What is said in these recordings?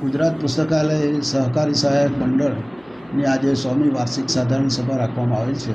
ગુજરાત પુસ્તકાલય સહકારી સહાયક મંડળની આજે સ્વામી વાર્ષિક સાધારણ સભા રાખવામાં આવેલ છે.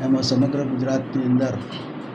એમાં સમગ્ર ગુજરાતની અંદર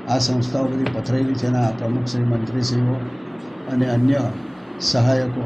આ સંસ્થાઓ બધી પથરાયેલી છે એના પ્રમુખશ્રી મંત્રીશ્રીઓ અને અન્ય સહાયકો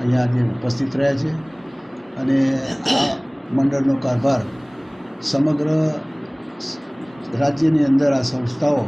અહીંયા આજે ઉપસ્થિત રહ્યા છે. અને આ મંડળનો કારભાર સમગ્ર રાજ્યની અંદર આ સંસ્થાઓ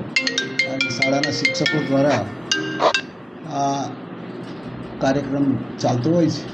અને શાળાના શિક્ષકો દ્વારા આ કાર્યક્રમ ચાલતો હોય છે.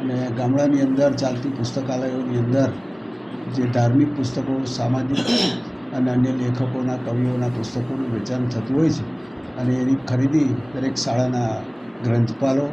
અને ગામડાની અંદર ચાલતી પુસ્તકાલયોની અંદર જે ધાર્મિક પુસ્તકો, સામાજિક અને અન્ય લેખકોના કવિઓના પુસ્તકોનું વેચાણ થતું હોય છે. અને એની ખરીદી દરેક શાળાના ગ્રંથપાલો,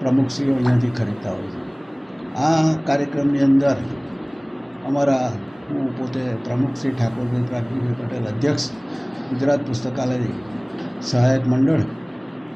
પ્રમુખશ્રીઓ અહીંયાથી ખરીદતા હોય છે. આ કાર્યક્રમની અંદર અમારા હું પોતે પ્રમુખ શ્રી ઠાકોરભાઈ પ્રાગજીભાઈ પટેલ અધ્યક્ષ ગુજરાત પુસ્તકાલય સહાયક મંડળ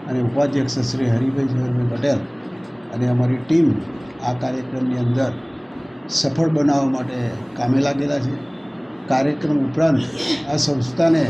અને ઉપાધ્યક્ષ શ્રી હરિભાઈ ઝવેરભાઈ પટેલ અને અમારી ટીમ આ કાર્યક્રમની અંદર સફળ બનાવવા માટે કામે લાગેલા છે. કાર્યક્રમ ઉપરાંત આ સંસ્થાને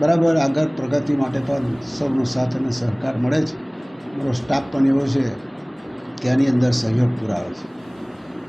બરાબર આગળ પ્રગતિ માટે પણ સૌનો સાથ અને સહકાર મળે છે. મારો સ્ટાફ પણ એવો છે કે આની અંદર સહયોગ પુરાવે છે.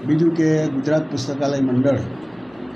બીજું કે ગુજરાત પુસ્તકાલય મંડળ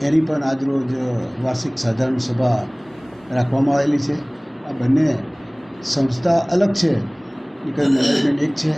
એની પણ આજરોજ વાર્ષિક સાધારણ સભા રાખવામાં આવેલી છે. આ બંને સંસ્થા અલગ છે. નીકળ મેનેજમેન્ટ એક છે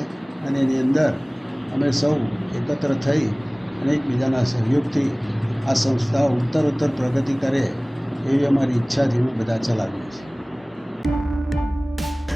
અને એની અંદર અમે સૌ એકત્ર થઈ અને એકબીજાના સહયોગથી આ સંસ્થાઓ ઉત્તરોત્તર પ્રગતિ કરે એવી અમારી ઈચ્છાથી અમે બધા ચલાવીએ છીએ.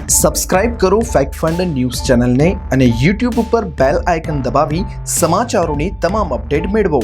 સબસ્ક્રાઇબ કરો ફેક્ટ ફંડ ન્યૂઝ ચેનલને અને યુટ્યુબ ઉપર બેલ આઇકન દબાવી સમાચારોની તમામ અપડેટ મેળવો.